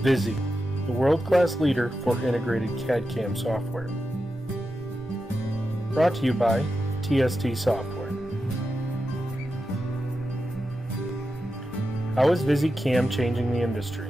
Visi, the world-class leader for integrated CAD-CAM software. Brought to you by TST Software. How is Visi CAM changing the industry?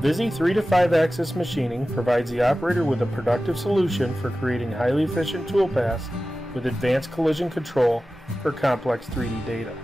Visi 3 to 5 axis machining provides the operator with a productive solution for creating highly efficient toolpaths with advanced collision control for complex 3D data.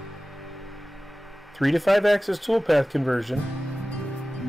3 to 5 axis toolpath conversion,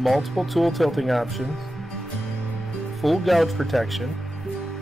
multiple tool tilting options, full gouge protection,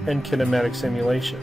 and kinematic simulation.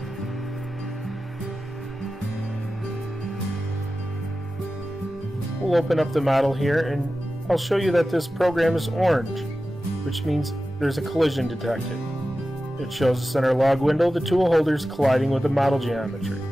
We'll open up the model here and I'll show you that this program is orange, which means there's a collision detected. It shows us in our log window the tool holders colliding with the model geometry.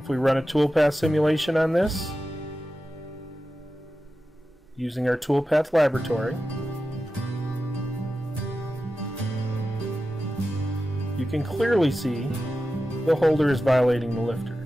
If we run a toolpath simulation on this, using our toolpath laboratory, you can clearly see the holder is violating the lifter.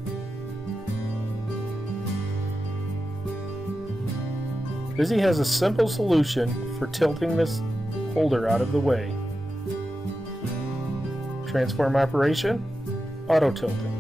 Visi has a simple solution for tilting this holder out of the way. Transform operation, auto tilting.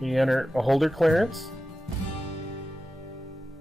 We enter a holder clearance,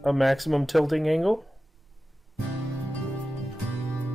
a maximum tilting angle.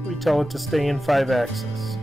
We tell it to stay in 5 axis.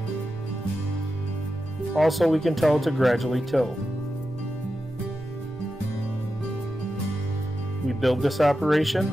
Also we can tell it to gradually tilt. We build this operation.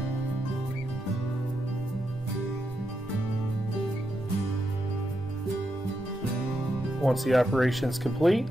Once the operation is complete,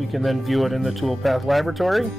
we can then view it in the Toolpath Laboratory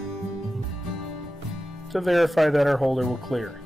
to verify that our holder will clear.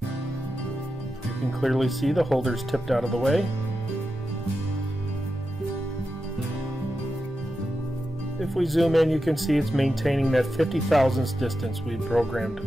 You can clearly see the holders tipped out of the way. If we zoom in, you can see it's maintaining that 50 thousandths distance we programmed.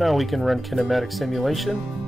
Now we can run kinematic simulation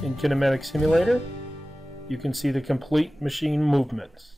In Kinematic Simulator, you can see the complete machine movements.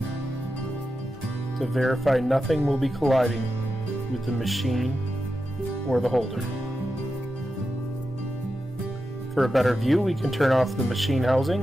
To verify nothing will be colliding with the machine or the holder. For a better view, we can turn off the machine housing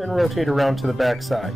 and rotate around to the back side.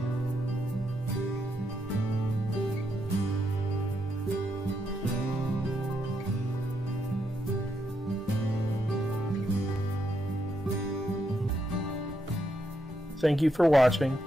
Thank you for watching.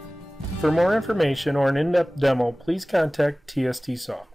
For more information or an in-depth demo, please contact TST Soft.